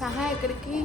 సహాయకుడికి?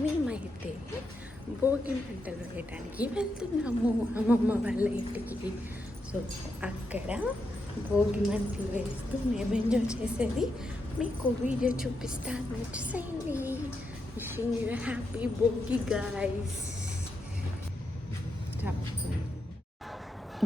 మేమైతే భోగి మంటలు వేయడానికి వెళ్తున్నాము. అమ్మమ్మ వాళ్ళ ఇంటికి. సో అక్కడ భోగి మంటలు వేస్తూ మేము ఎంజాయ్ చేసేది. మీకు వీడియో చూపిస్తాను. వచ్చేసేయండి wishing you happy Bhogi guys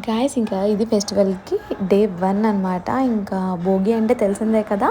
guys ఇంకా ఇది ఫెస్టివల్కి డే వన్ అనమాట ఇంకా భోగి అంటే తెలిసిందే కదా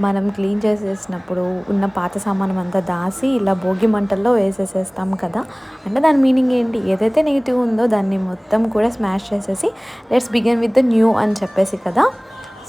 మనం క్లీన్ చేసేసినప్పుడు ఉన్న పాత సామానం అంతా దాసి ఇలా భోగి మంటల్లో వేసేసేస్తాం కదా. అంటే దాని మీనింగ్ ఏంటి? ఏదైతే నెగిటివ్ ఉందో దాన్ని మొత్తం కూడా స్మాష్ చేసేసి let's begin with the new అని చెప్పేసి కదా.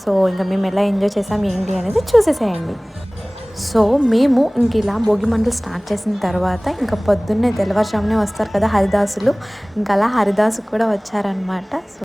సో ఇంకా మేము ఎలా ఎంజాయ్ చేసాం ఏంటి అనేది చూసేసేయండి. సో మేము ఇంక ఇలా భోగి మంటలు స్టార్ట్ చేసిన తర్వాత ఇంకా పొద్దున్నే తెల్లవారుజామునే వస్తారు కదా హరిదాసులు. ఇంకా అలా హరిదాసు కూడా వచ్చారనమాట సో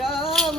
రామ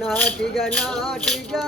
నాటిగా నాటిగా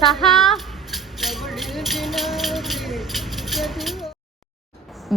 సహా.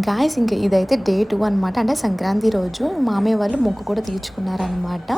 గాయస్ ఇంకా ఇదైతే డే టూ అనమాట అంటే సంక్రాంతి రోజు మామయ్య వాళ్ళు మొక్కు కూడా తీర్చుకున్నారనమాట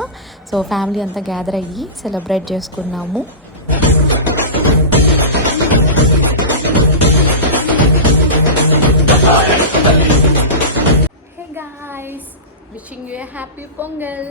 సో ఫ్యామిలీ అంతా గ్యాదర్ అయ్యి సెలబ్రేట్ చేసుకున్నాము. Guys wishing you happy Pongal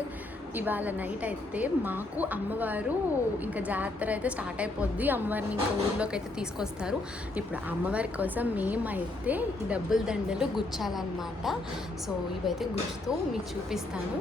ఇవాళ నైట్ అయితే మాకు అమ్మవారు ఇంకా జాతర అయితే స్టార్ట్ అయిపోద్ది. అమ్మవారిని ఇంకా ఊర్లోకి అయితే తీసుకొస్తారు. ఇప్పుడు అమ్మవారి కోసం మేమైతే ఈ డబ్బుల దండలు గుచ్చాలన్నమాట. సో ఇవైతే గుచ్చుతూ మీకు చూపిస్తాను.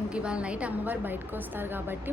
ఇంక ఇవాళ నైట్ అమ్మవారు బయటకు వస్తారు కాబట్టి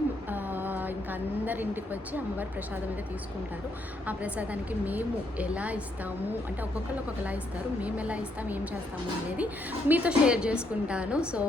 ఇంకా అందరి ఇంటికి వచ్చి అమ్మవారి ప్రసాదం అయితే తీసుకుంటారు. ఆ ప్రసాదానికి మేము ఎలా ఇస్తాము? అంటే ఒక్కొక్కరు ఒక్కొక్కలా ఇస్తారు. మేము ఎలా ఇస్తాం? ఏం చేస్తాము అనేది మీతో షేర్ చేసుకుంటాను. సో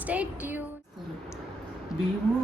స్టేట్ యూ బియ్యము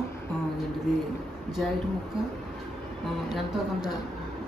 ఏంటిది జాయిట్ ముక్క ఎంతో కొంత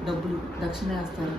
డబ్బులు దక్షిణ వేస్తారు.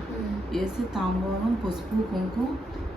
వేసి తాంబూలం పసుపు కుంకుమ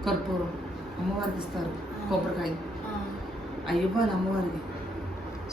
కర్పూరం అమ్మవారికి ఇస్తారు కొబ్బరికాయ. అవి ఇవ్వాలి అమ్మవారికి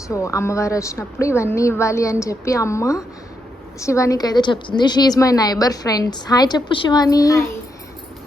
సో అమ్మవారు వచ్చినప్పుడు ఇవన్నీ ఇవ్వాలి అని చెప్పి అమ్మ శివానికి అయితే చెప్తుంది she my neighbour friends hi చెప్పు శివాని.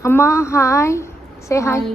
అమ్మ హాయ్ సే హాయ్.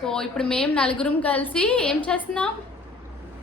సో ఇప్పుడు మేము నలుగురం కలిసి ఏం చేస్తున్నాం?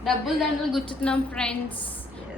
డబ్బులు దండలు గుచ్చుతున్నాం ఫ్రెండ్స్.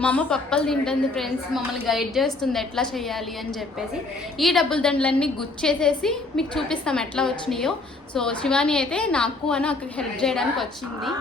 మా అమ్మ పప్పలు తింటుంది ఫ్రెండ్స్. మమ్మల్ని గైడ్ చేస్తుంది ఎట్లా చేయాలి అని చెప్పేసి. ఈ డబ్బుల దండలన్నీ గుచ్చేసేసి మీకు చూపిస్తాం ఎట్లా వచ్చినాయో. సో శివాని అయితే నాకు అని అక్కడికి హెల్ప్ చేయడానికి వచ్చింది.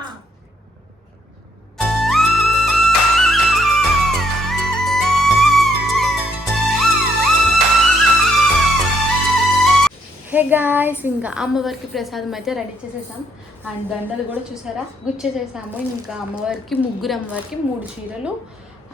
గాయస్ ఇంకా అమ్మవారికి ప్రసాదం అయితే రెడీ చేసేసాం. అండ్ దండలు కూడా చూసారా? గుచ్చేసేసాము. ఇంకా అమ్మవారికి ముగ్గురు అమ్మవారికి మూడు చీరలు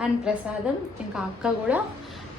అండ్ ప్రసాదం. ఇంకా అక్క కూడా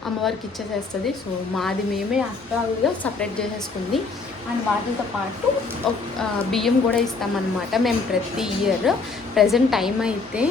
అమ్మవారికి ఇచ్చేసేస్తుంది. సో మాది మేమే అక్క కూడా సపరేట్ చేసేసుకుంది. అండ్ వాటితో పాటు ఒక- బియ్యం కూడా ఇస్తామన్నమాట. మేము ప్రతి ఇయర్ ప్రజెంట్ టైం అయితే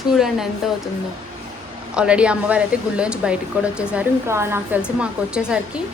చూడండి ఎంత అవుతుందో. ఆల్రెడీ అమ్మవారు అయితే గుళ్ళోంచి బయటికి కూడా వచ్చేసారు. ఇంకా నాకు తెలిసి మాకు వచ్చేసరికి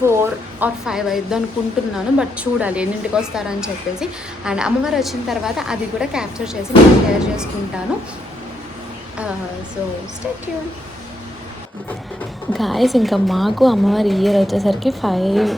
ఫోర్ ఆర్ ఫైవ్ అయిద్ది అనుకుంటున్నాను బట్ చూడాలి ఎన్నింటికి వస్తారని చెప్పేసి. అండ్ అమ్మవారు వచ్చిన తర్వాత అది కూడా క్యాప్చర్ చేసి నేను షేర్ చేసుకుంటాను. సో స్టేట్ యూ గాయస్ ఇంకా మాకు అమ్మవారి ఇయర్ వచ్చేసరికి ఫైవ్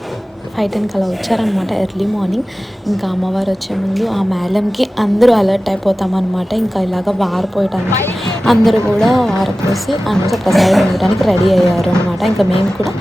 ఫైవ్ టెన్కి అలా వచ్చారనమాట ఎర్లీ మార్నింగ్ ఇంకా అమ్మవారు వచ్చే ముందు ఆ మేళంకి అందరూ అలర్ట్ అయిపోతామన్నమాట. ఇంకా ఇలాగ వారిపోయటానికి అందరూ కూడా వారపోసి అన్నస ప్రసాదం ఇవ్వడానికి రెడీ అయ్యారు అనమాట ఇంకా మేము కూడా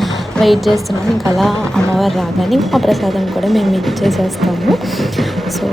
వెయిట్ చేస్తున్నాం ఇంకా అలా అమ్మవారు రాగానే మా ఆ ప్రసాదం కూడా మేము ఇచ్చేసేస్తాము. సో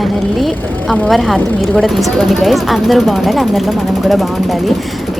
ఫైనల్లీ అమ్మవారి హారతి మీరు కూడా తీసుకోండి గైస్ అందరూ బాగుండాలి అందరిలో మనం కూడా బాగుండాలి.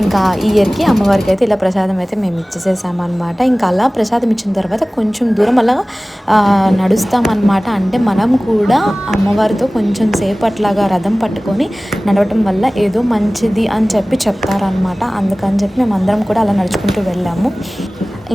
ఇంకా ఈ ఇయర్కి అమ్మవారికి అయితే ఇలా ప్రసాదం అయితే మేము ఇచ్చేసేసామన్నమాట ఇంకా అలా ప్రసాదం ఇచ్చిన తర్వాత కొంచెం దూరం అలా నడుస్తామన్నమాట. అంటే మనం కూడా అమ్మవారితో కొంచెం సేపు అట్లాగా రథం పట్టుకొని నడవటం వల్ల ఏదో మంచిది అని చెప్పి చెప్తారనమాట అందుకని చెప్పి మేము అందరం కూడా అలా నడుచుకుంటూ వెళ్ళాము.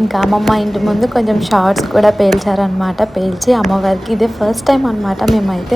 ఇంకా అమ్మమ్మ ఇంటి ముందు కొంచెం షార్ట్స్ కూడా పేల్చారనమాట పేల్చి అమ్మవారికి ఇదే ఫస్ట్ టైం అనమాట మేమైతే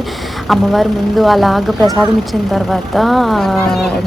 అమ్మవారి ముందు అలాగ ప్రసాదం ఇచ్చిన తర్వాత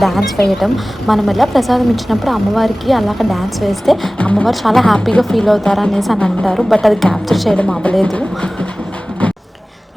డ్యాన్స్ వేయటం. మనం ఎలా ప్రసాదం ఇచ్చినప్పుడు అమ్మవారికి అలాగ డ్యాన్స్ వేస్తే అమ్మవారు చాలా హ్యాపీగా ఫీల్ అవుతారు అనేసి అని అంటారు. బట్ అది క్యాప్చర్ చేయడం అవ్వలేదు.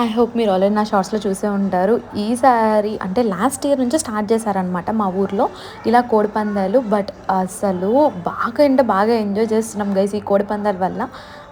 ఐ హోప్ మీరు ఆల్రెడీ నా షార్ట్స్లో చూసే ఉంటారు. ఈసారి అంటే లాస్ట్ ఇయర్ నుంచి స్టార్ట్ చేశారనమాట మా ఊర్లో. ఇలా కోడిపందాలు బట్ అసలు బాగా అంటే బాగా ఎంజాయ్ చేస్తున్నాం గైస్ ఈ కోడిపందాల వల్ల.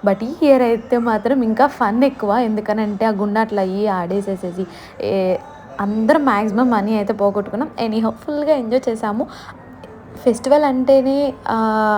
బట్ ఈ ఇయర్ అయితే మాత్రం ఇంకా ఫన్ ఎక్కువ. ఎందుకనంటే ఆ గుండె అట్లా అయ్యి ఆడేసేసేసి ఏ అందరం మ్యాక్సిమం మనీ అయితే పోగొట్టుకున్నాం. ఎనీ ఫుల్గా ఎంజాయ్ చేసాము ఫెస్టివల్ అంటేనే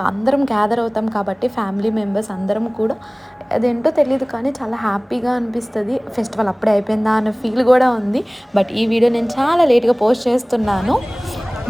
అందరం గ్యాదర్ అవుతాం కాబట్టి ఫ్యామిలీ మెంబర్స్ అందరం కూడా. అదేంటో తెలియదు కానీ చాలా హ్యాపీగా అనిపిస్తుంది. ఫెస్టివల్ అప్పుడే అయిపోయిందా అనే ఫీల్ కూడా ఉంది. బట్ ఈ వీడియో నేను చాలా లేట్గా పోస్ట్ చేస్తున్నాను.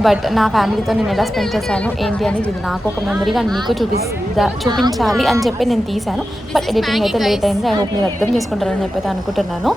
బట్ నా ఫ్యామిలీతో నేను ఎలా స్పెండ్ చేశాను ఏంటి అనేది ఇది నాకు ఒక మెమరీగా మీకు చూపిస్తా చూపించాలి అని చెప్పి నేను తీశాను. బట్ ఎడిటింగ్ అయితే లేట్ అయింది. ఐ హోప్ మీరు అర్థం చేసుకుంటారని చెప్పి అయితే అనుకుంటున్నాను.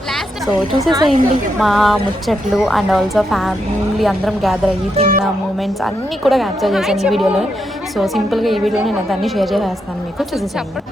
సో చూసేసేయండి. మా ముచ్చట్లు అండ్ ఆల్సో ఫ్యామిలీ అందరం గ్యాదర్ అయ్యి తిన్న మూమెంట్స్ అన్నీ కూడా క్యాప్చర్ చేశాను ఈ వీడియోలో సో సింపుల్గా ఈ వీడియో నేను అన్ని షేర్ చేసేస్తాను మీకు. చూసేసేయండి.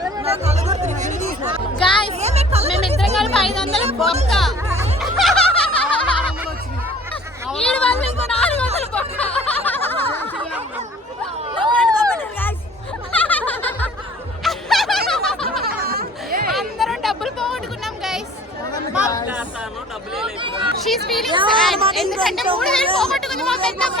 మా పెద్దమ్మ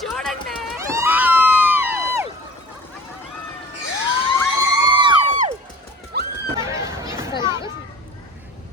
చూడండి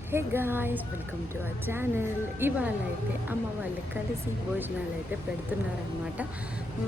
hey guys welcome to our channel ఇవాళ అయితే అమ్మ. వాళ్ళు కలిసి భోజనాలు అయితే పెడుతున్నారనమాట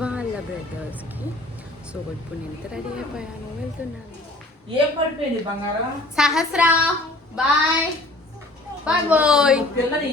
వాళ్ళ బ్రదర్స్కి సో ఇప్పుడు నేను రెడీ అయిపోయాను వెళ్తున్నాను. ఏం పడిపోయింది బంగారం? సహస్రా బాయ్. Bye bye. పిల్లని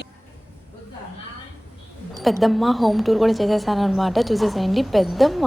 పెద్దమ్మ హోమ్ టూర్ కూడా చేసేసానమాట చూసేసేయండి. పెద్దమ్మ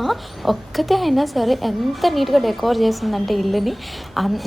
ఒక్కతే అయినా సరే ఎంత నీట్గా డెకోర్ చేసిందంటే ఇల్లుని.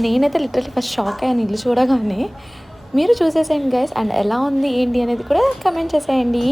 నేనైతే లిటరలీ ఫస్ట్ షాక్ అయ్యాను ఇల్లు చూడగానే. మీరు చూసేసేయండి గైస్ అండ్ ఎలా ఉంది ఏంటి అనేది కూడా కమెంట్ చేసేయండి.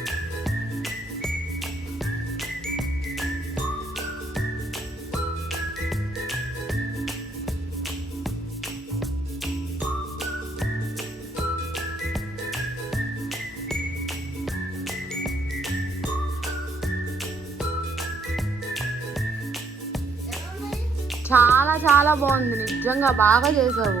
చాలా చాలా బాగుంది. నిజంగా బాగా చేసావు.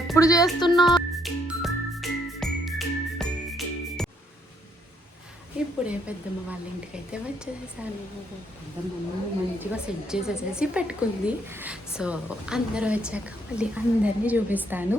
ఎప్పుడు చేస్తున్నావు ఇప్పుడే పెద్దమ్మ వాళ్ళ ఇంటికి అయితే వచ్చేసేసాను. పెద్దమ్మ మంచిగా సెట్ చేసేసేసి పెట్టుకుంది. సో అందరూ వచ్చాక మళ్ళీ అందరినీ చూపిస్తాను.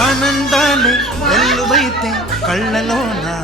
ஆனந்தாலை வெல்லு வைத்தேன் கள்ளலோனா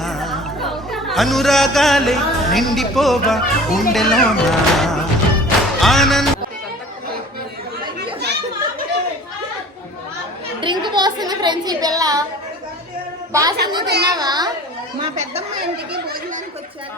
அனுராகாலை நிண்டி போவா உண்டெலோனா ஆனந்த పోస్తుంది ఫ్రెండ్స్ ఈ పిల్ల బాగా సంగతి తిన్నావా? మా పెద్దమ్మ ఇంటికి భోజనానికి వచ్చారు.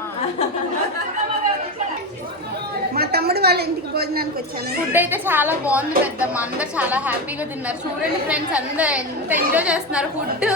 మా తమ్ముడు వాళ్ళ ఇంటికి భోజనానికి వచ్చాను. ఫుడ్ అయితే చాలా బాగుంది పెద్దమ్మ. అందరు చాలా హ్యాపీగా తిన్నారు. చూడండి ఫ్రెండ్స్ అందరు ఎంత ఎంజాయ్ చేస్తున్నారు. ఫుడ్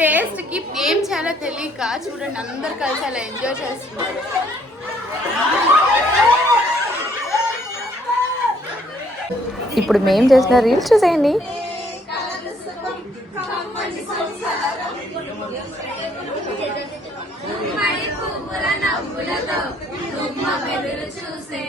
టేస్ట్కి ఏం చేయాలో తెలియక చూడండి అందరు కలిసి అలా ఎంజాయ్ చేస్తున్నారు. ఇప్పుడు మేము చేసిన రీల్స్ చూసేయండి. గుమ్మ వెదురు చూసే.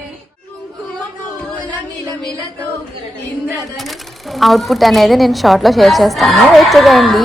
అవుట్పుట్ అనేది నేను షార్ట్లో షేర్ చేస్తాను. వెయిట్ చేయండి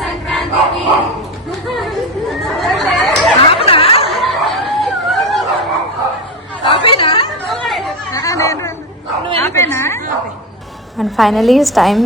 సంక్రాంతికి. And finally time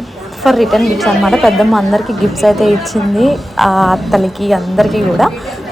for return gifts అనమాట పెద్దమ్మ అందరికీ గిఫ్ట్స్ అయితే ఇచ్చింది ఆ అత్తలకి అందరికీ కూడా.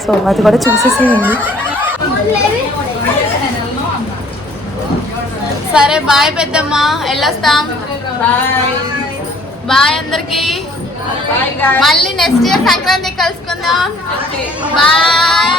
సో అది కూడా చూసేసేయండి. సరే బాయ్ పెద్దమ్మ. వెళ్ళొస్తాం. బాయ్ అందరికి. మళ్ళీ నెక్స్ట్ ఇయర్ సంక్రాంతి కలుసుకుందాం. బాయ్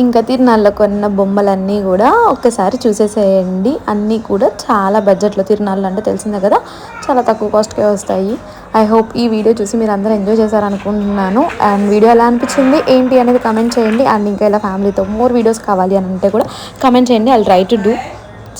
ఇంకా తిరునాళ్ళలో కొన్న బొమ్మలన్నీ కూడా ఒక్కసారి చూసేసేయండి. అన్నీ కూడా చాలా బడ్జెట్లో తిరునాళ్ళు అంటే తెలిసిందే కదా చాలా తక్కువ కాస్ట్కే వస్తాయి. ఐ హోప్ ఈ వీడియో చూసి మీరు అందరూ ఎంజాయ్ చేశారనుకుంటున్నాను. అండ్ వీడియో ఎలా అనిపించింది ఏంటి అనేది కమెంట్ చేయండి. అండ్ ఇంకా ఇలా ఫ్యామిలీతో మోర్ వీడియోస్ కావాలి అని అంటే కూడా కమెంట్ చేయండి. I try to do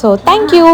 so thank you